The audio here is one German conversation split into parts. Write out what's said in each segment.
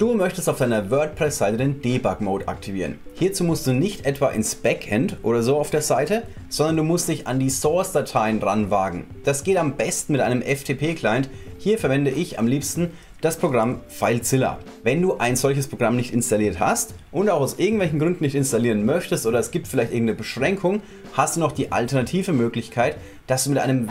Du möchtest auf deiner WordPress-Seite den Debug-Mode aktivieren. Hierzu musst du nicht etwa ins Backend oder so auf der Seite, sondern du musst dich an die Source-Dateien ranwagen. Das geht am besten mit einem FTP-Client. Hier verwende ich am liebsten das Programm FileZilla. Wenn du ein solches Programm nicht installiert hast und auch aus irgendwelchen Gründen nicht installieren möchtest oder es gibt vielleicht irgendeine Beschränkung, hast du noch die alternative Möglichkeit, dass du mit einem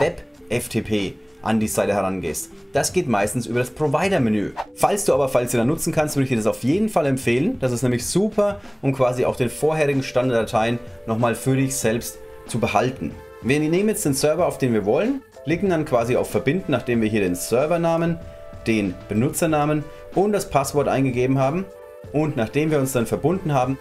Web-FTP an die Seite herangehst. Das geht meistens über das Provider-Menü. Falls du aber FileZilla nutzen kannst, würde ich dir das auf jeden Fall empfehlen. Das ist nämlich super, um quasi auch den vorherigen Stand der Dateien nochmal für dich selbst zu behalten. Wir nehmen jetzt den Server, auf den wir wollen, klicken dann quasi auf Verbinden, nachdem wir hier den Servernamen, den Benutzernamen und das Passwort eingegeben haben. Und nachdem wir uns dann verbunden haben,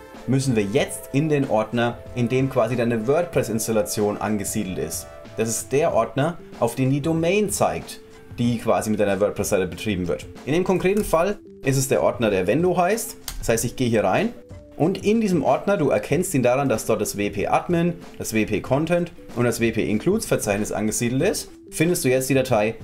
müssen wir jetzt in den Ordner, in dem quasi deine WordPress-Installation angesiedelt ist. Das ist der Ordner, auf den die Domain zeigt, die quasi mit deiner WordPress-Seite betrieben wird. In dem konkreten Fall ist es der Ordner, der Vendo heißt. Das heißt, ich gehe hier rein und in diesem Ordner, du erkennst ihn daran, dass dort das WP-Admin, das WP-Content und das WP-Includes-Verzeichnis angesiedelt ist, findest du jetzt die Datei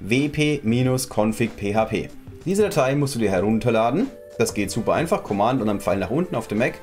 wp-config.php. Diese Datei musst du dir herunterladen. Das geht super einfach, Command und dann Pfeil nach unten auf dem Mac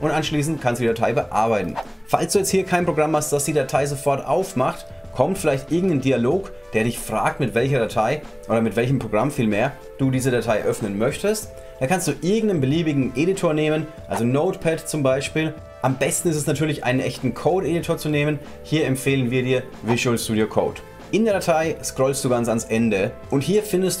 und anschließend kannst du die Datei bearbeiten. Falls du jetzt hier kein Programm hast, das die Datei sofort aufmacht, kommt vielleicht irgendein Dialog, der dich fragt, mit welcher Datei oder mit welchem Programm vielmehr du diese Datei öffnen möchtest. Da kannst du irgendeinen beliebigen Editor nehmen, also Notepad zum Beispiel. Am besten ist es natürlich, einen echten Code-Editor zu nehmen. Hier empfehlen wir dir Visual Studio Code. In der Datei scrollst du ganz ans Ende und hier findest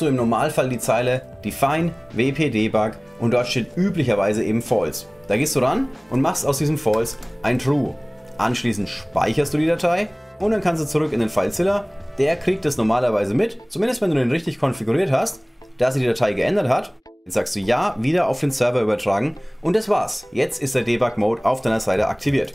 du im Normalfall die Zeile Define WP Debug und dort steht üblicherweise eben False. Da gehst du ran und machst aus diesem False ein True. Anschließend speicherst du die Datei und dann kannst du zurück in den FileZilla. Der kriegt es normalerweise mit, zumindest wenn du den richtig konfiguriert hast, dass sich die Datei geändert hat. Jetzt sagst du Ja, wieder auf den Server übertragen und das war's. Jetzt ist der Debug-Mode auf deiner Seite aktiviert.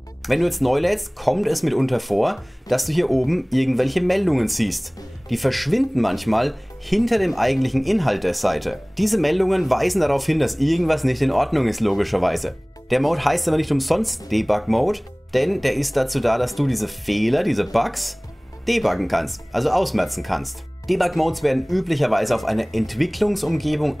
Wenn du jetzt neu lädst, kommt es mitunter vor, dass du hier oben irgendwelche Meldungen siehst. Die verschwinden manchmal hinter dem eigentlichen Inhalt der Seite. Diese Meldungen weisen darauf hin, dass irgendwas nicht in Ordnung ist, logischerweise. Der Mode heißt aber nicht umsonst Debug Mode, denn der ist dazu da, dass du diese Fehler, diese Bugs debuggen kannst, also ausmerzen kannst. Debug-Modes werden üblicherweise auf einer Entwicklungsumgebung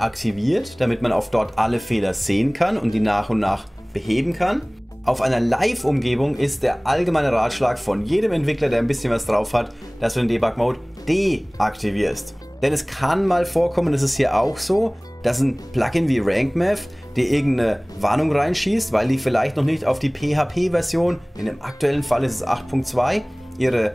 aktiviert, damit man auf dort alle Fehler sehen kann und die nach und nach beheben kann. Auf einer Live-Umgebung ist der allgemeine Ratschlag von jedem Entwickler, der ein bisschen was drauf hat, dass du den Debug-Mode deaktivierst. Denn es kann mal vorkommen, das ist hier auch so, dass ein Plugin wie RankMath dir irgendeine Warnung reinschießt, weil die vielleicht noch nicht auf die PHP-Version, in dem aktuellen Fall ist es 8.2, ihre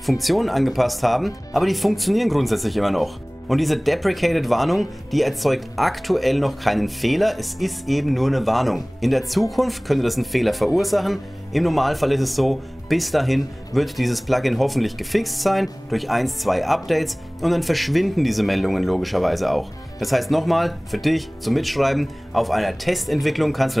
Funktionen angepasst haben, aber die funktionieren grundsätzlich immer noch. Und diese Deprecated Warnung, die erzeugt aktuell noch keinen Fehler, es ist eben nur eine Warnung. In der Zukunft könnte das einen Fehler verursachen, im Normalfall ist es so, bis dahin wird dieses Plugin hoffentlich gefixt sein durch 1, 2 Updates und dann verschwinden diese Meldungen logischerweise auch. Das heißt nochmal, für dich zum Mitschreiben, auf einer Testentwicklung kannst du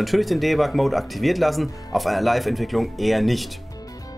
natürlich den Debug-Mode aktiviert lassen, auf einer Live-Entwicklung eher nicht.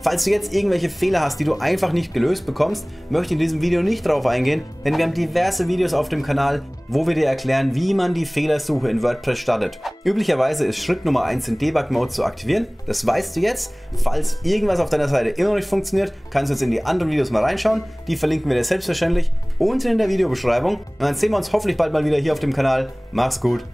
Falls du jetzt irgendwelche Fehler hast, die du einfach nicht gelöst bekommst, möchte ich in diesem Video nicht drauf eingehen, denn wir haben diverse Videos auf dem Kanal, wo wir dir erklären, wie man die Fehlersuche in WordPress startet. Üblicherweise ist Schritt Nummer 1 den Debug-Mode zu aktivieren. Das weißt du jetzt. Falls irgendwas auf deiner Seite immer noch nicht funktioniert, kannst du jetzt in die anderen Videos mal reinschauen. Die verlinken wir dir selbstverständlich unten in der Videobeschreibung. Und dann sehen wir uns hoffentlich bald mal wieder hier auf dem Kanal. Mach's gut,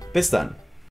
bis dann.